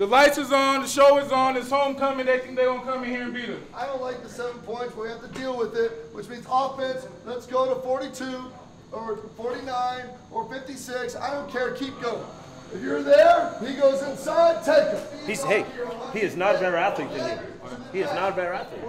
The lights is on, the show is on, it's homecoming, they think they're gonna come in here and beat us. I don't like the seven points, but we have to deal with it, which means offense, let's go to 42 or 49 or 56. I don't care, keep going. If you're there, he goes inside, take him. He's hey, he is not a better athlete than you. He is not a better athlete.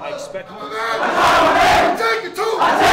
I expect him. I take it too. I take it too.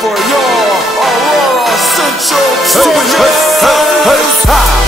For your Aurora Central Trojans,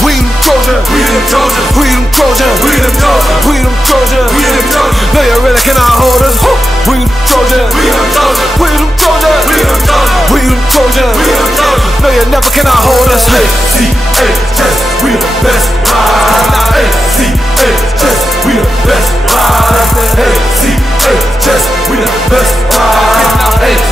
we them Trojans, we them Trojans, we them Trojans, we them Trojans,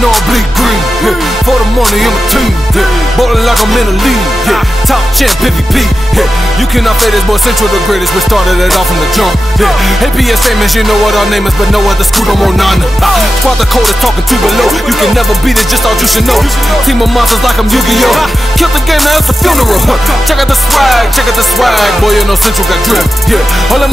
know I bleed green. Yeah. For the money, I'm a team. Yeah. Ballin' like I'm in a league. Yeah. Top champ, MVP. Yeah. You cannot fade this boy Central the greatest. We started it off from the jump. Yeah. APS famous, you know what our name is, but no other school more none. Ah. Squad the coldest, talking too below. You can never beat it, just all you should know. Team of monsters like I'm Yu-Gi-Oh. Killed the game, now it's a funeral. Check out the swag, check out the swag. Boy, you know Central got drip. Yeah. All in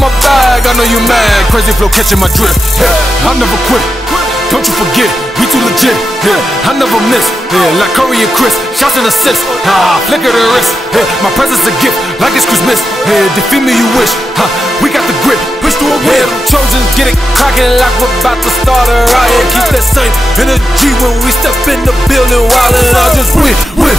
my bag, I know you mad. Crazy flow catching my drift. Yeah. I'll never quit. Don't you forget, we too legit. Yeah, I never miss. Yeah, like Curry and Chris, shots and assists. Ah, flick of the wrist. Yeah, my presence a gift, like it's Christmas. Yeah, defeat me you wish. Huh, we got the grip, push to a win. Trojans get it cracking like we're about to start a riot. Keep that same energy when we step in the building. While I just win, win,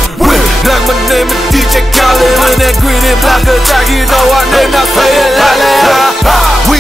win. Like my name is DJ Khaled. And that green and black attack, you know our name, not say it that. We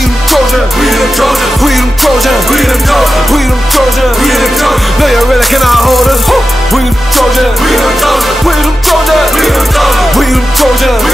Cannot hold us? We the Trojan. We the Trojan. We them Trojan. We them Trojan. We them Trojan. We.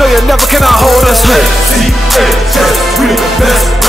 No, you never can hold us. Hey, C-A-S, we the best.